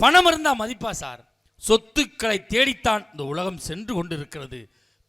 பணம் இருந்தால் மதிப்பா சார்? சொத்துக்களை தேடித்தான் இந்த உலகம் சென்று கொண்டிருக்கிறது.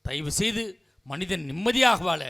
தயவு செய்து மனிதன் நிம்மதியாக வாழ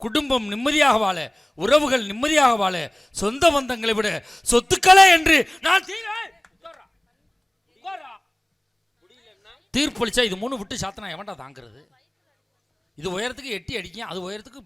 குடும்பம் நிம்மதியாக வாழ உறவுகள் நிம்மதியாக வாழ சொந்த பந்தங்களை விட சொத்துக்களே என்று நான் தீர்ப்பளிச்சா இது மூணு விட்டு சாத்தனா எவன்டா தாங்கிறது? இது உயரத்துக்கு எட்டி அடிக்கும் அது உயரத்துக்கு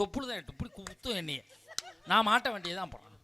தொப்புள் தான் எட்டு இப்படி குத்தும் என்னையே. நான் மாட்ட வேண்டியதான் போகிறேன்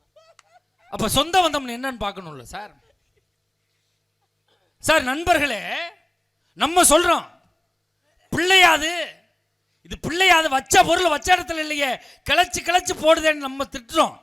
அப்போ சொந்த பந்தம் என்னன்னு பார்க்கணும்ல சார்? சார் நண்பர்களே நம்ம சொல்றோம். பிள்ளையாது. இது பிள்ளையாது வச்ச பொருள் வச்ச இடத்துல இல்லையே. கிளச்சி கிளச்சு போடுதேன்னு நம்ம திட்டுறோம்.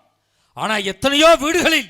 ஆனால் எத்தனையோ வீடுகளில்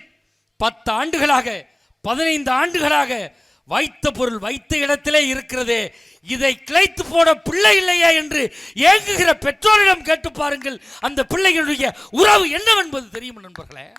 பத்து ஆண்டுகளாக பதினைந்து ஆண்டுகளாக வைத்த பொருள் வைத்த இடத்திலே இருக்கிறதே. இதை கிளைத்து போட பிள்ளை இல்லையா என்று ஏங்குகிற பெற்றோரிடம் கேட்டு பாருங்கள். அந்த பிள்ளைகளுடைய உறவு என்னவென்பது தெரியும் நண்பர்களே?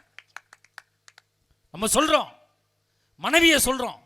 நம்ம சொல்றோம். மனைவியை சொல்றோம்.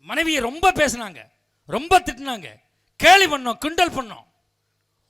மனைவியை ரொம்ப பேசினாங்க. ரொம்ப திட்டினாங்க. கேலி பண்ணோம் கிண்டல் பண்ணோம்.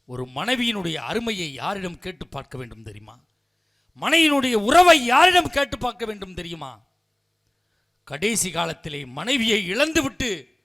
ஒரு மனைவியினுடைய அருமையை யாரிடம் கேட்டு பார்க்க வேண்டும் தெரியுமா? மனைவியினுடைய உறவை யாரிடம் கேட்டு பார்க்க வேண்டும் தெரியுமா? கடைசி காலத்திலே மனைவியை இழந்துவிட்டு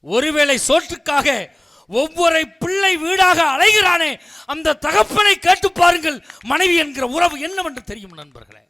ஒருவேளை சோற்றுக்காக ஒவ்வொரு பிள்ளை வீடாக அலைகிறானே அந்த தகப்பனை கேட்டு பாருங்கள் மனைவி என்கிற உறவு என்னவென்று தெரியும் நண்பர்களே.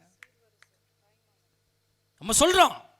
நம்ம சொல்றோம்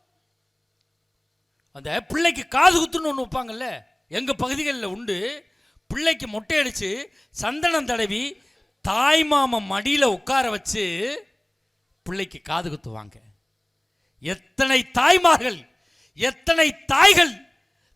அந்த பிள்ளைக்கு காது குத்துன்னு ஒன்று வைப்பாங்கல்ல எங்கள் பகுதிகளில் உண்டு. பிள்ளைக்கு மொட்டை அடித்து சந்தனம் தடவி தாய் மாமன் மடியில் உட்கார வச்சு பிள்ளைக்கு காது குத்துவாங்க. எத்தனை தாய்மார்கள் எத்தனை தாய்கள்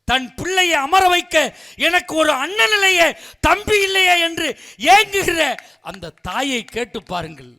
தன் பிள்ளையை அமர வைக்க எனக்கு ஒரு அண்ணன் இல்லையே தம்பி இல்லையே என்று ஏங்குகிற அந்த தாயை கேட்டு பாருங்கள்.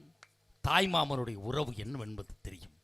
தாய் மாமனுடைய உறவு என்னவென்பது தெரியும்.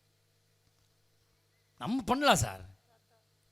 நம்ம பண்ணலாம் சார்.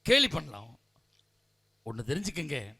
கேலி பண்ணலாம். ஒன்று தெரிஞ்சுக்கங்க.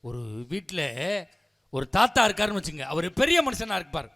ஒரு வீட்டில் ஒரு தாத்தா இருக்காருன்னு வச்சுங்க. அவர் பெரிய மனுஷனாக இருப்பார்.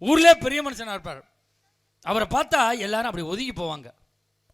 ஊர்லேயே பெரிய மனுஷனாக இருப்பார். அவரை பார்த்தா எல்லாரும் அப்படி ஒதுங்கி போவாங்க.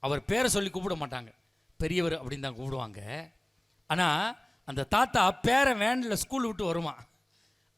அவர் பேரை சொல்லி கூப்பிட மாட்டாங்க. பெரியவர் அப்படின்னு தான் கூப்பிடுவாங்க. ஆனால் அந்த தாத்தா பேரை வேனில் ஸ்கூல் விட்டு வருவான்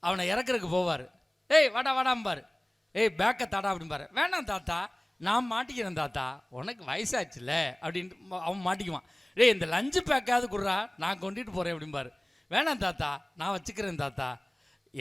அவனை இறக்குறதுக்கு போவார். ஏய் வாடா வாடாம்பார். ஏய் பேக்கை தாடா அப்படிம்பாரு. வேணாம் தாத்தா. நான் மாட்டிக்கிறேன் தாத்தா. உனக்கு வயசாச்சுல அப்படின்ட்டு அவன் மாட்டிக்குவான். டேய் இந்த லஞ்சு பேக்காவது குடுறா நான் கொண்டுட்டு போகிறேன் அப்படிம்பாரு. வேணாம் தாத்தா நான் வச்சுக்கிறேன் தாத்தா.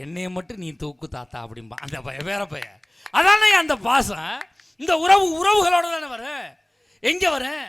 என்னையை மட்டும் நீ தூக்கு தாத்தா அப்படிம்பா. அந்த பைய வேற பைய அதானே அந்த பாசம். இந்த உறவு உறவுகளோட தானே வரேன் எங்கே வரேன்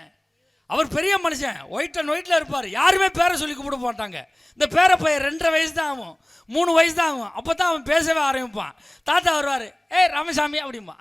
அவர் பெரிய மனுஷன். ஒயிட் அண்ட் ஒயிட்டில் இருப்பார். யாருமே பேரை சொல்லி கூப்பிட மாட்டாங்க. இந்த பேர பையன் ரெண்டரை வயசு தான் ஆகும். மூணு வயசு தான் ஆகும். அப்போ தான் அவன் பேசவே ஆரம்பிப்பான். தாத்தா வருவார். ஏய் ராமசாமி அப்படிம்பா.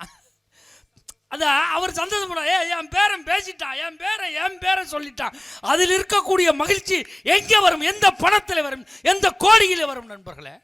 அது அவர் சந்தோஷப்பட ஏ என் பேரன் பேசிட்டான் என் பேரன் என் பேரன் சொல்லிட்டான் அதில் இருக்கக்கூடிய மகிழ்ச்சி எங்கே வரும்? எந்த பணத்தில் வரும்? எந்த கோடியில் வரும் நண்பர்களே?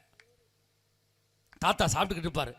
தாத்தா சாப்பிட்டுக்கிட்டு இருப்பார்.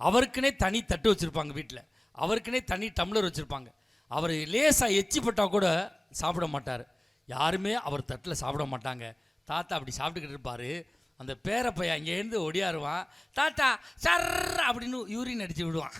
அவருக்குனே தனி தட்டு வச்சுருப்பாங்க வீட்டில் அவருக்குனே தனி டம்ளர் வச்சுருப்பாங்க. அவர் லேசாக எச்சி கூட சாப்பிட மாட்டார். யாருமே அவர் தட்டில் சாப்பிட மாட்டாங்க. தாத்தா அப்படி சாப்பிட்டுக்கிட்டு இருப்பார். அந்த பேர பையன் அங்கேருந்து ஒடியாருவான். தாத்தா சர் அப்படின்னு யூரின் அடித்து விடுவான்.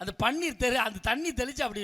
அந்த பன்னீர் தெரு அந்த தண்ணி தெளித்து அப்படி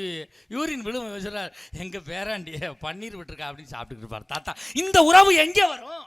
யூரின் விழும் சொல்கிறார் எங்கள் பேராண்டி பன்னீர் விட்டுருக்கா அப்படின்னு சாப்பிட்டுக்கிட்டு இருப்பார். தாத்தா இந்த உறவு எங்கே வரும்?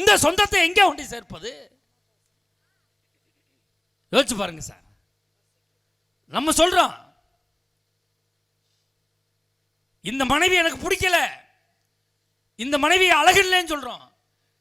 இந்த சொந்தத்தை எங்கே கொண்டு சேர்ப்பது? யோசிச்சு பாருங்க சார். நம்ம சொல்கிறோம் இந்த மனைவி எனக்கு பிடிக்கல. இந்த மனைவி அழகில்லைன்னு சொல்கிறோம்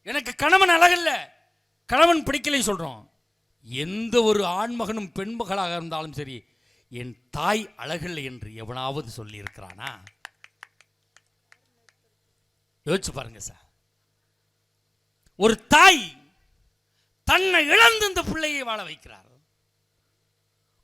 எனக்கு கணவன் அழகில்லை. கணவன் பிடிக்கலைன்னு சொல்கிறோம் எந்த ஒரு ஆண்மகனும் பெண்மகளாக இருந்தாலும் சரி என் தாய் அழகில்லை என்று எவனாவது சொல்லியிருக்கிறானா? யோசிச்சு பாருங்க சார். ஒரு தாய் தன்னை இழந்து இந்த பிள்ளையை வாழ வைக்கிறார்.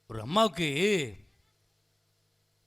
ஒரு அம்மாவுக்கு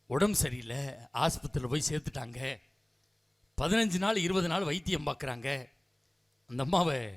உடம்பு சரியில்லை ஆஸ்பத்திரியில் போய் சேர்த்துட்டாங்க. பதினஞ்சு நாள் இருபது நாள் வைத்தியம் பார்க்குறாங்க. அந்த அம்மாவை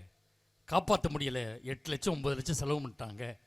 காப்பாற்ற முடியலை. எட்டு லட்சம் ஒம்பது லட்சம் செலவு பண்ணிட்டாங்க.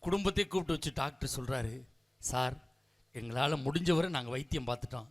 குடும்பத்தை கூப்பிட்டு வச்சு டாக்டர் சொல்கிறாரு சார் எங்களால் முடிஞ்சவரை நாங்கள் வைத்தியம் பார்த்துட்டோம்.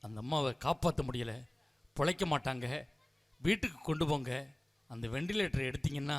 அந்த அம்மாவை காப்பாற்ற முடியலை. பிழைக்க மாட்டாங்க. வீட்டுக்கு கொண்டு போங்க. அந்த வெண்டிலேட்டரை எடுத்தீங்கன்னா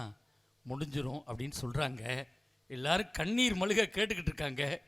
முடிஞ்சிடும் அப்படின்னு சொல்கிறாங்க எல்லாரும் கண்ணீர் மழுக கேட்டுக்கிட்டு இருக்காங்க.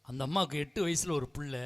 அந்த அம்மாவுக்கு எட்டு வயசில் ஒரு பிள்ளை.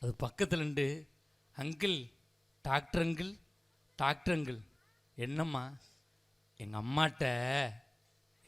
அது பக்கத்தில் நின்று uncle doctor uncle doctor uncle என்னம்மா? எங்கள் அம்மாட்ட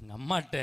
எங்கள் அம்மாட்ட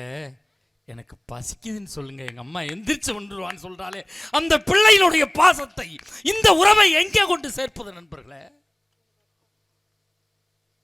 எனக்கு பசிக்குதுன்னு சொல்லுங்க. எங்கள் அம்மா எந்திரிச்சு வந்துடுவான்னு சொல்கிறாலே அந்த பிள்ளையினுடைய பாசத்தை இந்த உறவை எங்கே கொண்டு சேர்ப்பது நண்பர்களே?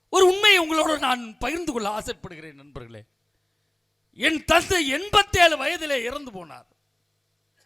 ஒரு உண்மையை உங்களோட நான் பகிர்ந்து கொள்ள ஆசைப்படுகிறேன் நண்பர்களே. என் தந்தை எண்பத்தேழு வயதிலே இறந்து போனார்.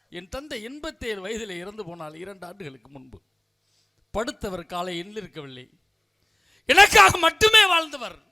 என் தந்தை எண்பத்தேழு வயதிலே இறந்து போனால் இரண்டு ஆண்டுகளுக்கு முன்பு. படுத்தவர் காலை எண்ணிருக்கவில்லை எனக்காக மட்டுமே வாழ்ந்தவர்.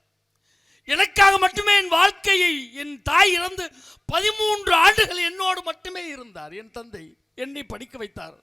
எனக்காக மட்டுமே என் வாழ்க்கையை என் தாய் இறந்து பதிமூன்று ஆண்டுகள் என்னோடு மட்டுமே இருந்தார். என் தந்தை என்னை படிக்க வைத்தார்.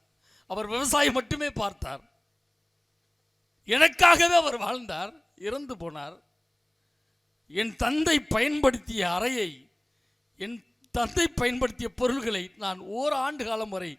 அவர் விவசாயம் மட்டுமே பார்த்தார். எனக்காகவே அவர் வாழ்ந்தார் இறந்து போனார். என் தந்தை பயன்படுத்திய அறையை என் தந்தை பயன்படுத்திய பொருள்களை நான் ஓராண்டு காலம் வரை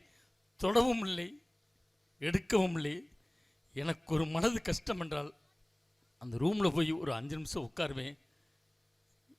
தொடவும் இல்லை எடுக்கவும் இல்லை. எனக்கு ஒரு மனது கஷ்டம் என்றால் அந்த ரூமில் போய் ஒரு அஞ்சு நிமிஷம் உட்காருவேன்.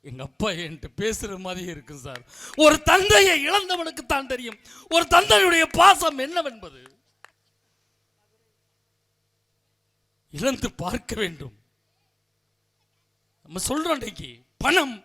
எங்கள் அப்பா என்கிட்ட பேசுகிற மாதிரி இருக்கும் சார். ஒரு தந்தையை இழந்தவனுக்கு தான் தெரியும். ஒரு தந்தையுடைய பாசம் என்னவென்பது? இழந்து பார்க்க வேண்டும். நம்ம சொல்றோம் இன்னைக்கு பணம்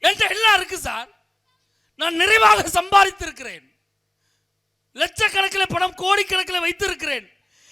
என்கிட்ட எல்லாம் இருக்கு சார். நான் நிறைவாக சம்பாதித்திருக்கிறேன். லட்சக்கணக்கில் பணம் கோடிக்கணக்கில் வைத்திருக்கிறேன்.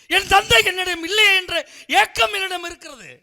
என் தந்தை என்னிடம் இல்லை என்ற ஏக்கம் என்னிடம் இருக்கிறது.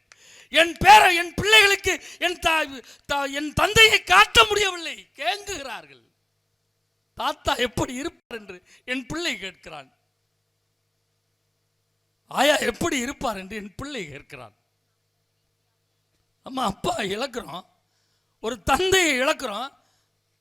என் பேர என் பிள்ளைகளுக்கு என் தா- என் தந்தையை காட்ட முடியவில்லை. கேங்குகிறார்கள். தாத்தா எப்படி இருப்பார் என்று என் பிள்ளை கேட்கிறான். ஆயா எப்படி இருப்பார் என்று என் பிள்ளை கேட்கிறான். அம்மா அப்பா இழக்கிறோம். ஒரு தந்தையை இழக்கிறோம்.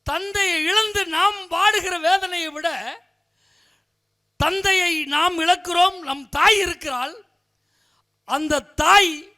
தந்தையை இழந்து நாம் வாடுகிற வேதனையை விட தந்தையை நாம் இழக்கிறோம் நம் தாய் இருக்கிறாள். அந்த தாய்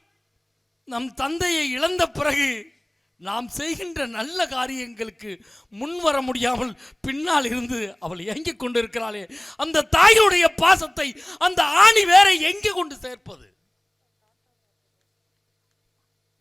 நம் தந்தையை இழந்த பிறகு நாம் செய்கின்ற நல்ல காரியங்களுக்கு முன் வர முடியாமல் பின்னால் இருந்து அவள் ஏங்கிக் கொண்டிருக்கிறாளே. அந்த தாயினுடைய பாசத்தை அந்த ஆணி வேற எங்கே கொண்டு சேர்ப்பது?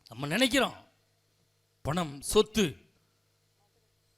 நம்ம நினைக்கிறோம். பணம் சொத்து